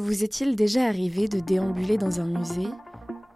Vous est-il déjà arrivé de déambuler dans un musée,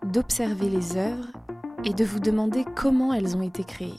d'observer les œuvres et de vous demander comment elles ont été créées?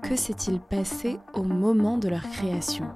Que s'est-il passé au moment de leur création?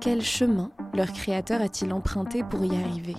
Quel chemin leur créateur a-t-il emprunté pour y arriver?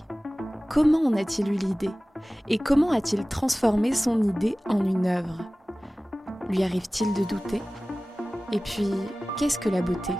Comment en a-t-il eu l'idée? Et comment a-t-il transformé son idée en une œuvre? Lui arrive-t-il de douter? Et puis, qu'est-ce que la beauté?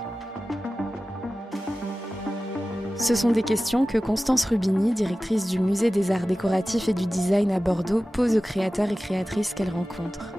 Ce sont des questions que Constance Rubini, directrice du Musée des Arts Décoratifs et du Design à Bordeaux, pose aux créateurs et créatrices qu'elle rencontre.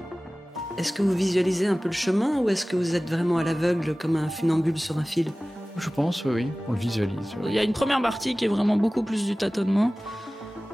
Est-ce que vous visualisez un peu le chemin ou est-ce que vous êtes vraiment à l'aveugle comme un funambule sur un fil? Je pense, oui, on le visualise. Il y a une première partie qui est vraiment beaucoup plus du tâtonnement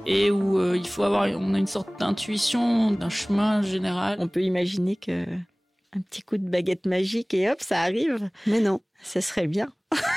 et où euh, il faut avoir, on a une sorte d'intuition d'un chemin général. On peut imaginer que un petit coup de baguette magique et hop, ça arrive. Mais non, ça serait bien.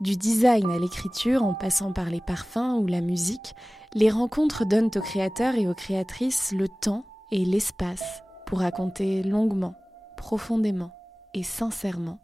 Du design à l'écriture, en passant par les parfums ou la musique, les rencontres donnent aux créateurs et aux créatrices le temps et l'espace pour raconter longuement, profondément et sincèrement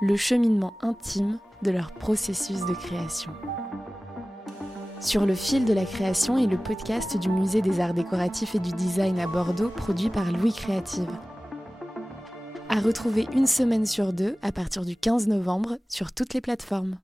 le cheminement intime de leur processus de création. Sur le fil de la création est le podcast du Musée des Arts Décoratifs et du Design à Bordeaux, produit par Louis Créative. À retrouver une semaine sur deux à partir du 15 novembre sur toutes les plateformes.